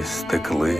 кудись текли,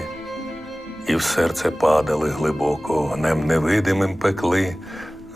і в серце падали глибоко, огнем невидимим пекли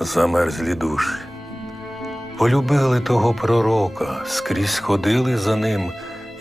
замерзлі душі. Полюбили того пророка, скрізь ходили за ним,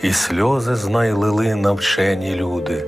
і сльози знай лили навчені люди,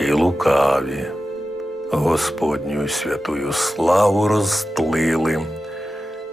і лукаві Господню святую славу розтлили,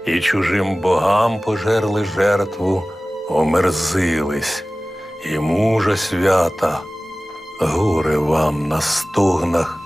і чужим богам пожерли жертву, омерзились, і мужа свята, горе вам на стогнах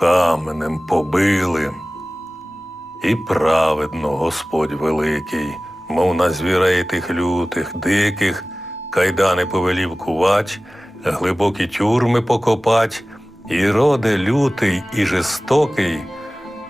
каменем побили. І праведно Господь великий, мов на звірей тих лютих, диких, кайдани повелів кувач, глибокі тюрми покопать, і роде лютий і жестокий,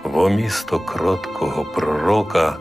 во місто кроткого пророка,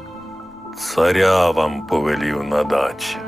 царя вам повелів надать.